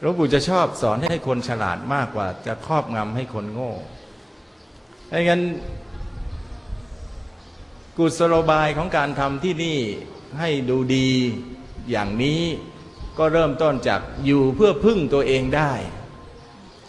หลวงปู่จะชอบสอนให้คนฉลาดมากกว่า จะครอบงำให้คนโง่ดังนั้นกุศโลบายของการทำที่นี่ให้ดูดีอย่างนี้ก็เริ่มต้นจากอยู่เพื่อพึ่งตัวเองได้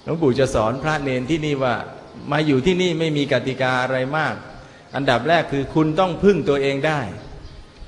หลวงปู่จะสอนพระเนนที่นี่ว่ามาอยู่ที่นี่ไม่มีกติกาอะไรมาก อันดับแรกคือคุณต้องพึ่งตัวเองได้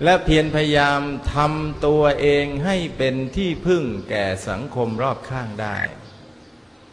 และเพียรพยายามทำตัวเองให้เป็นที่พึ่งแก่สังคมรอบข้างได้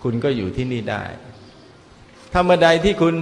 คุณก็อยู่ที่นี่ได้ ถ้าเมื่อใดที่คุณ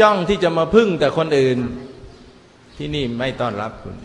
จ้องที่จะมาพึ่งแต่คนอื่น ที่นี่ไม่ต้อนรับคุณ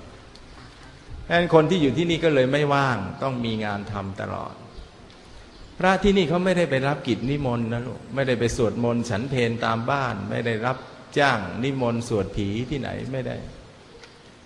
ดังนั้นคนที่อยู่ที่นี่ก็เลยไม่ว่างต้องมีงานทำตลอด พระที่นี่เขาไม่ได้ไปรับกิจนิมนต์นะลูกไม่ได้ไปสวดมนต์ฉันเพนตามบ้าน ไม่ได้รับจ้างนิมนต์สวดผีที่ไหนไม่ได้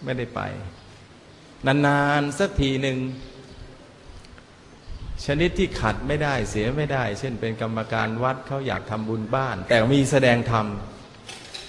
ไม่ได้ไป นานๆสักทีหนึ่งชนิดที่ขัดไม่ได้เสียไม่ได้ เช่นเป็นกรรมการวัดเขาอยากทำบุญบ้าน แต่มีแสดงธรรม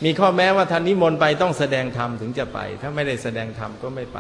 มีข้อแม้ว่าท่านนิมนต์ไปต้องแสดงธรรมถึงจะไป ถ้าไม่ได้แสดงธรรมก็ไม่ไป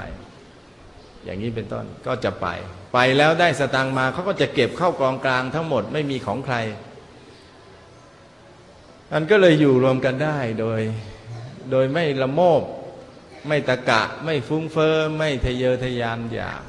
อย่างนี้เป็นต้นก็จะไป ไปแล้วได้สตังมาเขาก็จะเก็บเข้ากองกลางทั้งหมดไม่มีของใครมันก็เลยอยู่รวมกันได้โดย โดยไม่ละโมบ ไม่ตะกะ ไม่ฟุ้งเฟอ้อไม่ทะเยอทะยานอยาก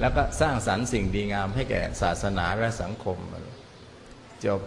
แล้วก็สร้างสรรค์สิ่งดีงามให้แก่ศาสนาและสังคม จบ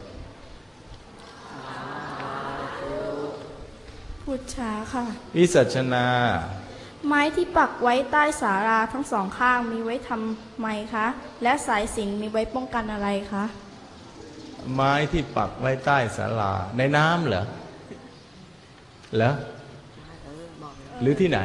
พูดช้าค่ะ วิสัชนา ไม้ที่ปักไว้ใต้สาราทั้งสองข้างมีไว้ทำไมคะ และสายสิญจนมีไว้ป้องกันอะไรคะไม้ที่ปักไว้ใต้ศาลาในน้ำเหรอเหรอ หรือที่ไหน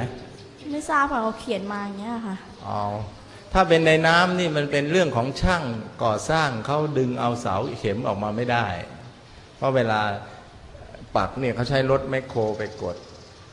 ไม่ทราบค่ะเขาเขียนมาอย่างเงี้ยค่ะอ๋อถ้าเป็นในน้ำนี่มันเป็นเรื่องของช่างก่อสร้างเขาดึงเอาเสาเข็มออกมาไม่ได้ เพราะเวลาปักเนี่ยเขาใช้รถแมคโครไปกด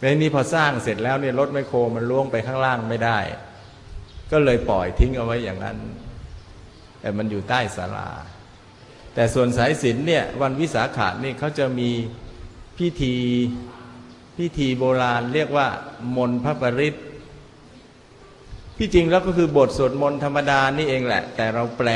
ในนี้พอสร้างเสร็จแล้วเนี่ยรถแมคโครมันล่วงไปข้างล่างไม่ได้ ก็เลยปล่อยทิ้งเอาไว้อย่างนั้น แต่มันอยู่ใต้ศาลา แต่ส่วนสายสิญเนี่ยวันวิสาขานี่เขาจะมีพิธี พิธีโบราณเรียกว่า มนพระปริตที่จริงแล้วก็คือบทสวดมนต์ธรรมดานี่เองแหละ แต่เราแปล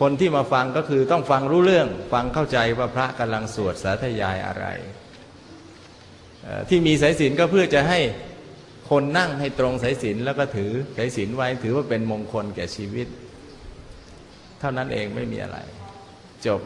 คนที่มาฟังก็คือต้องฟังรู้เรื่อง ฟังเข้าใจว่าพระกำลังสวดสาธยายอะไร ที่มีสายศีลก็เพื่อจะให้คนนั่งให้ตรงสายศีลแล้วก็ถือสายศีลไว้ถือว่าเป็นมงคลแก่ชีวิต เท่านั้นเองไม่มีอะไร จบ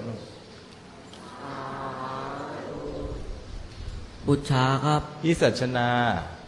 บุตรชาครับพิสัชนา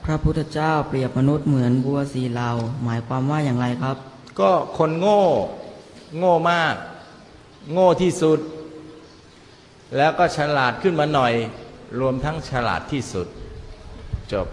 พระพุทธเจ้าเปรียบมนุษย์เหมือนบัวสีเหลาหมายความว่าอย่างไรครับ ก็คนโง่ โง่มาก โง่ที่สุด แล้วก็ฉลาดขึ้นมาหน่อย รวมทั้งฉลาดที่สุด จบ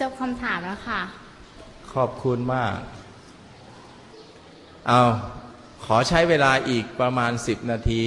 จบคำถามแล้วค่ะ ขอบคุณมาก เอา ขอใช้เวลาอีกประมาณสิบนาที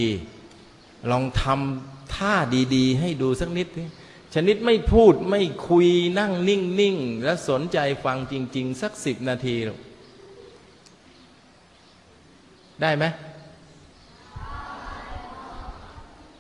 ลองทำท่าดีๆ ให้ดูสักนิดชนิดไม่พูดไม่คุยนั่งนิ่ง ๆ และสนใจฟังจริง ๆ สักสิบนาที ได้ไหม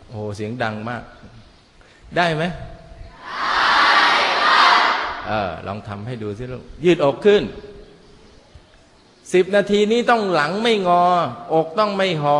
โอ้เสียงดังมาก ได้ไหมเออลองทำให้ดูสิลูกยืดอกขึ้น สิบนาทีนี้ต้องหลังไม่งอ อกต้องไม่หอ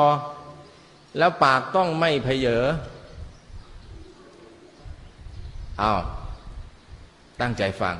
แล้วปากต้องไม่เพเยออ้าวตั้งใจฟัง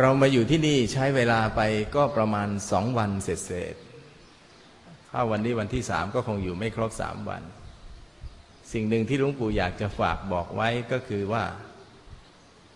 เรามาอยู่ที่นี่ใช้เวลาไปก็ประมาณสองวันเสร็จเสร็จถ้าวันนี้วันที่สามก็คงอยู่ไม่ครบสามวัน สิ่งหนึ่งที่หลวงปู่อยากจะฝากบอกไว้ก็คือว่า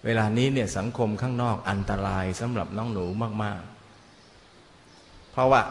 เวลานี้เนี่ยสังคมข้างนอกอันตรายสำหรับน้องหนูมาก ๆ เพราะว่า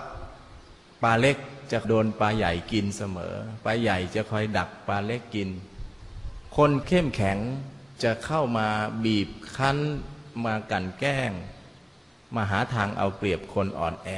ปลาเล็กจะโดนปลาใหญ่กินเสมอ ปลาใหญ่จะคอยดักปลาเล็กกิน คนเข้มแข็งจะเข้ามาบีบคั้นมากันแกล้ง มาหาทางเอาเปรียบคนอ่อนแอ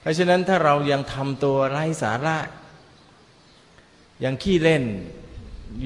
เพราะฉะนั้นถ้าเรายังทำตัวไร้สาระ ยังขี้เล่น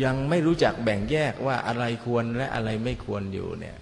ยังไม่รู้จักแบ่งแยกว่าอะไรควรและอะไรไม่ควรอยู่เนี่ย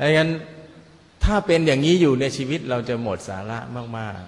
ดังนั้นถ้าเป็นอย่างนี้อยู่ในชีวิตเราจะหมดสาระมาก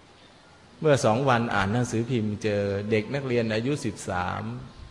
ๆ เมื่อสองวันอ่านหนังสือพิมพ์เจอเด็กนักเรียนอายุสิบสาม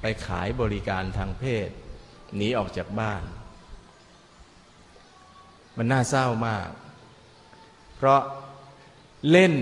ไปขายบริการทางเพศหนีออกจากบ้าน มันน่าเศร้ามาก เพราะเล่น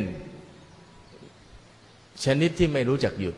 ชนิดที่ไม่รู้จักหยุด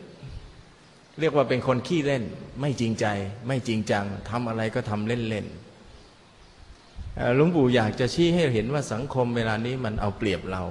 เรียกว่าเป็นคนขี้เล่น ไม่จริงใจ ไม่จริงจังทำอะไรก็ทำเล่นๆหลวงปู่อยากจะชี้ให้เห็นว่าสังคมเวลานี้มันเอาเปรียบเรา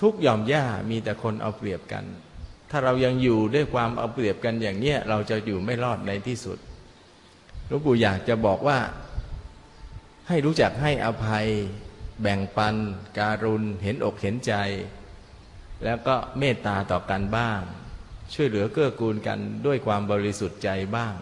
ทุกหย่อมย่ามีแต่คนเอาเปรียบกัน ถ้าเรายังอยู่ด้วยความเอาเปรียบกันอย่างเนี้ยเราจะอยู่ไม่รอดในที่สุดหลวงปู่อยากจะบอกว่าให้รู้จักให้อภัย แบ่งปัน การุณเห็นอกเห็นใจ แล้วก็เมตตาต่อกันบ้าง ช่วยเหลือเกื้อกูลกันด้วยความบริสุทธิ์ใจบ้าง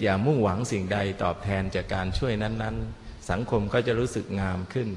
อย่ามุ่งหวังสิ่งใดตอบแทนจากการช่วยนั้น ๆ สังคมก็จะรู้สึกงามขึ้น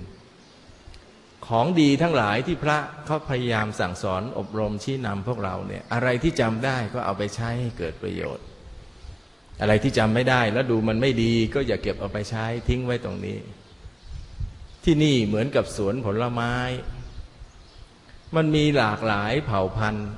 ของดีทั้งหลายที่พระเขาพยายามสั่งสอนอบรมชี้นำพวกเราเนี่ย อะไรที่จำได้ก็เอาไปใช้ให้เกิดประโยชน์ อะไรที่จำไม่ได้แล้วดูมันไม่ดีก็อย่าเก็บเอาไปใช้ทิ้งไว้ตรงนี้ ที่นี่เหมือนกับสวนผลไม้ มันมีหลากหลายเผ่าพันธุ์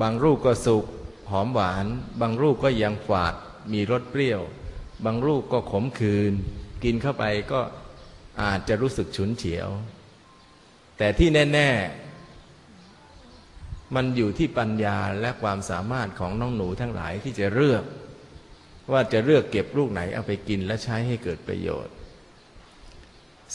บางลูกก็สุกหอมหวาน บางลูกก็ยังฝาด มีรสเปรี้ยว บางลูกก็ขมขื่นกินเข้าไปก็อาจจะรู้สึกฉุนเฉียว แต่ที่แน่ ๆ มันอยู่ที่ปัญญาและความสามารถของน้องหนูทั้งหลายที่จะเลือก ว่าจะเลือกเก็บลูกไหนเอาไปกินและใช้ให้เกิดประโยชน์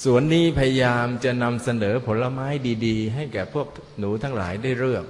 สวนนี้พยายามจะนำเสนอผลไม้ดี ๆ ให้แก่พวกหนูทั้งหลายได้เลือก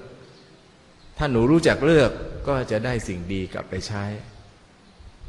ถ้าหนูรู้จักเลือกก็จะได้สิ่งดีกลับไปใช้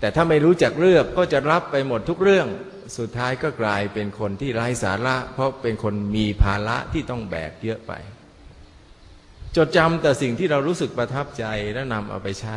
แต่ถ้าไม่รู้จักเลือกก็จะรับไปหมดทุกเรื่อง สุดท้ายก็กลายเป็นคนที่ไร้สาระ เพราะเป็นคนมีภาระที่ต้องแบกเยอะไป จดจำแต่สิ่งที่เรารู้สึกประทับใจแล้วนำเอาไปใช้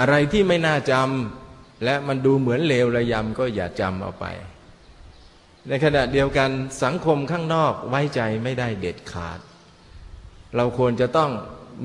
อะไรที่ไม่น่าจำและมันดูเหมือนเลวระยำก็อย่าจำเอาไป ในขณะเดียวกันสังคมข้างนอกไว้ใจไม่ได้เด็ดขาด เราควรจะต้อง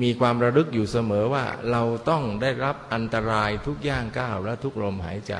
มีความระลึกอยู่เสมอว่าเราต้องได้รับอันตรายทุกย่างก้าวและทุกลมหายใจ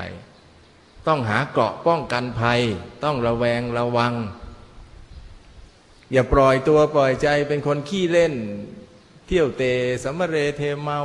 ต้องหาเกราะป้องกันภัย ต้องระแวงระวัง อย่าปล่อยตัวปล่อยใจเป็นคนขี้เล่น เที่ยวเตะสมเรเทเมา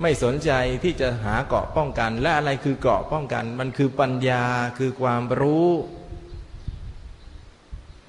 ไม่สนใจที่จะหาเกราะป้องกัน และอะไรคือเกราะป้องกัน มันคือปัญญาคือความรู้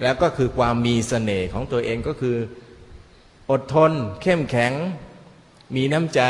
แล้วก็คือความมีเสน่ห์ของตัวเองก็คือ อดทน เข้มแข็ง มีน้ำใจ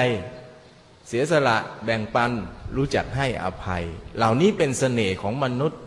เสียสละแบ่งปันรู้จักให้อภัย เหล่านี้เป็นเสน่ห์ของมนุษย์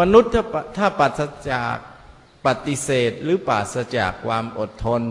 มนุษย์ถ้าปถ้าปราศจากปฏิเสธหรือปราศจากความอดทน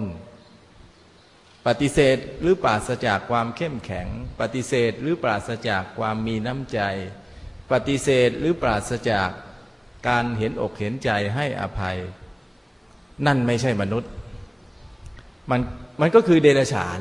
ปฏิเสธหรือปราศจากความเข้มแข็ง ปฏิเสธหรือปราศจากความมีน้ำใจ ปฏิเสธหรือปราศจากการเห็นอกเห็นใจให้อภัย นั่นไม่ใช่มนุษย์ มันมันก็คือเดรัจฉาน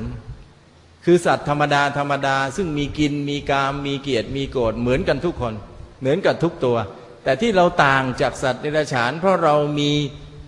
คือสัตว์ธรรมดาธรรมดา ซึ่งมีกินมีกาม มีเกียรติมีโกรธเหมือนกันทุกคน เหมือนกันทุกตัว แต่ที่เราต่างจากสัตว์เดรัจฉาน เพราะเรามี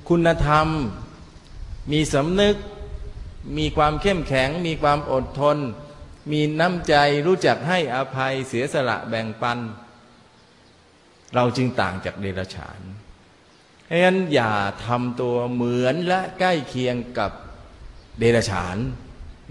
คุณธรรม มีสำนึก มีความเข้มแข็ง มีความอดทน มีน้ำใจรู้จักให้อภัยเสียสละแบ่งปัน เราจึงต่างจากเดรัจฉานเพราะฉะนั้นอย่าทำตัวเหมือนและใกล้เคียงกับ เดรัจฉาน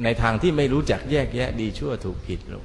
ในทางที่ไม่รู้จักแยกแยะดีชั่วถูกผิดลง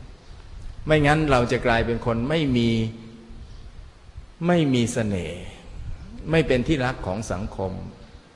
ไม่งั้นเราจะกลายเป็นคนไม่มีไม่มีเสน่ห์ไม่เป็นที่รักของสังคม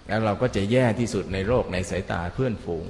แล้วเราก็จะแย่ที่สุดในโลกในสายตาเพื่อนฝูง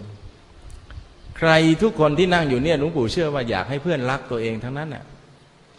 ใครทุกคนที่นั่งอยู่เนี่ยหลวงปู่เชื่อว่าอยากให้เพื่อนรักตัวเองทั้งนั้นน่ะ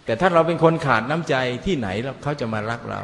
แต่ถ้าเราเป็นคนขาดน้ำใจที่ไหนแล้วเขาจะมารักเรา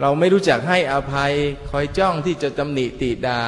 เราไม่รู้จักให้อภัยคอยจ้องที่จะตำหนิติดา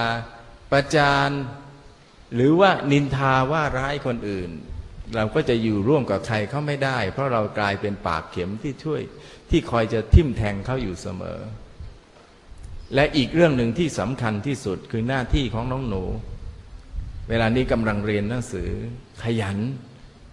ประจานหรือว่านินทาว่าร้ายคนอื่น เราก็จะอยู่ร่วมกับใครเขาไม่ได้ เพราะเรากลายเป็นปากเข็มที่ช่วย ที่คอยจะทิ่มแทงเขาอยู่เสมอ และอีกเรื่องหนึ่งที่สำคัญที่สุดคือหน้าที่ของน้องหนู เวลานี้กำลังเรียนหนังสือ ขยัน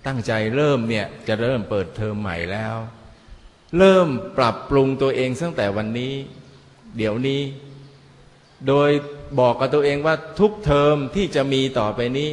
ตั้งใจเริ่มเนี่ยจะเริ่มเปิดเทอมใหม่แล้ว เริ่มปรับปรุงตัวเองตั้งแต่วันนี้ เดี๋ยวนี้ โดยบอกกับตัวเองว่าทุกเทอมที่จะมีต่อไปนี้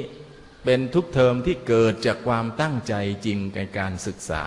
เป็นทุกเทอมที่เกิดจากความตั้งใจจริงในการศึกษา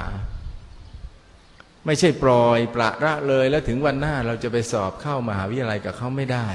ไม่ใช่ปล่อยประละเลยแล้วถึงวันหน้าเราจะไปสอบเข้ามหาวิทยาลัยกับเขาไม่ได้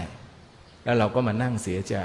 แล้วเราก็มานั่งเสียใจ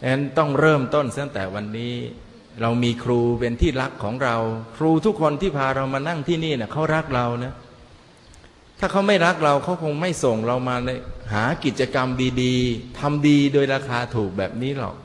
ดังนั้นต้องเริ่มต้นตั้งแต่วันนี้เรามีครูเป็นที่รักของเรา ครูทุกคนที่พาเรามานั่งที่นี่เนะ่ยเขารักเรานะ ถ้าเขาไม่รักเราเขาคงไม่ส่งเรามาเลยหากิจกรรมดีๆทำดีโดยราคาถูกแบบนี้หรอก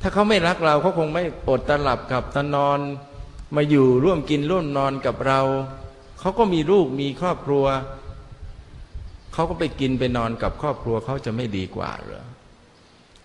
ถ้าเขาไม่รักเราเขาคงไม่อดตะหลับกับตะนอน มาอยู่ร่วมกินร่วมนอนกับเรา เขาก็มีลูกมีครอบครัว เขาก็ไปกินไปนอนกับครอบครัวเขาจะไม่ดีกว่าเหรอ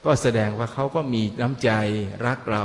ก็แสดงว่าเขาก็มีน้ำใจรักเรา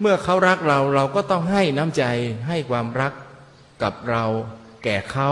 เมื่อเขารักเราเราก็ต้องให้น้ำใจให้ความรักกับเรา แก่เขา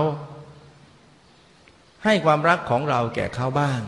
ให้ความรักของเราแก่เขาบ้าง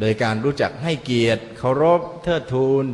โดยการรู้จักให้เกียรติเคารพเทิดทูน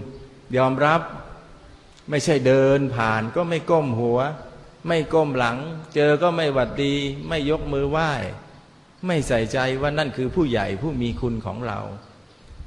ยอมรับไม่ใช่เดินผ่านก็ไม่ก้มหัว ไม่ก้มหลัง เจอก็ไม่หวัดดี ไม่ยกมือไหว้ ไม่ใส่ใจว่านั่นคือผู้ใหญ่ผู้มีคุณของเรา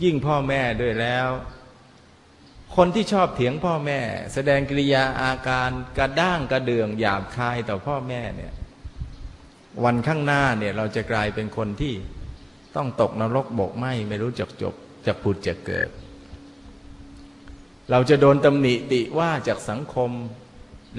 ยิ่งพ่อแม่ด้วยแล้ว คนที่ชอบเถียงพ่อแม่ แสดงกิริยาอาการกระด้างกระเดืองหยาบคายต่อพ่อแม่เนี่ย วันข้างหน้าเนี่ยเราจะกลายเป็นคนที่ต้องตกนรกบกไหมไม่รู้จักจบจะผุดจะเกิด เราจะโดนตำหนิติว่าจากสังคม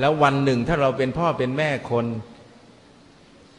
แล้ววันหนึ่งถ้าเราเป็นพ่อเป็นแม่คน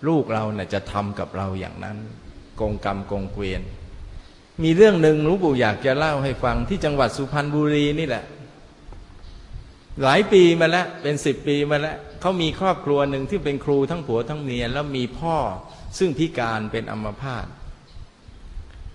ลูกเราเนี่ยจะทำกับเราอย่างนั้น กงกรรมกงเกวียน มีเรื่องหนึ่งหลวงปู่อยากจะเล่าให้ฟังที่จังหวัดสุพรรณบุรีนี่แหละ หลายปีมาแล้วเป็นสิบปีมาแล้วเขามีครอบครัวหนึ่งที่เป็นครูทั้งผัวทั้งเมียแล้วมีพ่อซึ่งพิการเป็นอัมพาต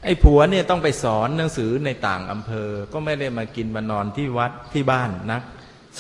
ไอ้ผัวเนี่ยต้องไปสอนหนังสือในต่างอำเภอ ก็ไม่ได้มากินมานอนที่วัดที่บ้านนัก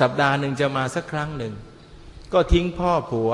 สัปดาห์หนึ่งจะมาสักครั้งหนึ่ง ก็ทิ้งพ่อผัว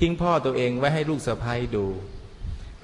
ทิ้งพ่อตัวเองไว้ให้ลูกสะพ้ยดู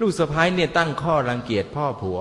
ลูกสะพ้ยเนี่ยตั้งข้อรังเกียจพ่อผัว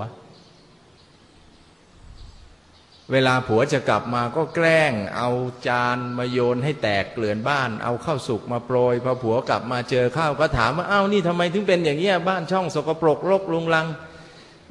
เวลาผัวจะกลับมาก็แกล้ง เอาจานมาโยนให้แตกเกลื่อนบ้าน เอาข้าวสุกมาโปรยพอผัวกลับมาเจอข้าวก็ถามว่าอ้าวนี่ทำไมถึงเป็นอย่างเงี้ยบ้านช่องสกปรกรกลุงลัง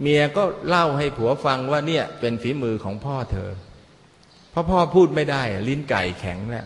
เมียก็เล่าให้ผัวฟังว่าเนี่ยเป็นฝีมือของพ่อเธอเพราะพ่อพูดไม่ได้ ลิ้นไก่แข็งแล้ว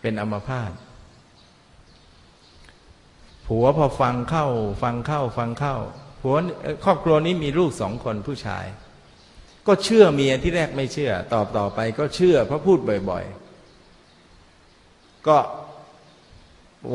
เป็นอัมพาตผัวพอฟังเข้า ฟังเข้า ฟังเข้าผัวครอบครัวนี้มีลูกสองคนผู้ชาย ก็เชื่อเมียที่แรกไม่เชื่อ ตอบต่อไปก็เชื่อเพราะพูดบ่อย ๆ ก็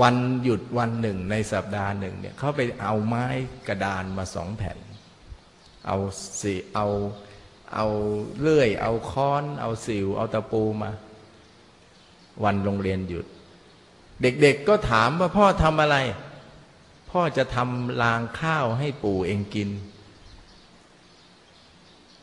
วันหยุดวันหนึ่งในสัปดาห์หนึ่งเนี่ยเขาไปเอาไม้กระดานมาสองแผ่น เอาสีเอาเอาเลื่อย เอาค้อน เอาสิว เอาตะปูมา วันโรงเรียนหยุด เด็กๆก็ถามว่าพ่อทำอะไร พ่อจะทำรางข้าวให้ปู่เองกิน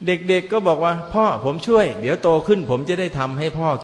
เด็กๆก็บอกว่า พ่อผมช่วย เดี๋ยวโตขึ้นผมจะได้ทำให้พ่อ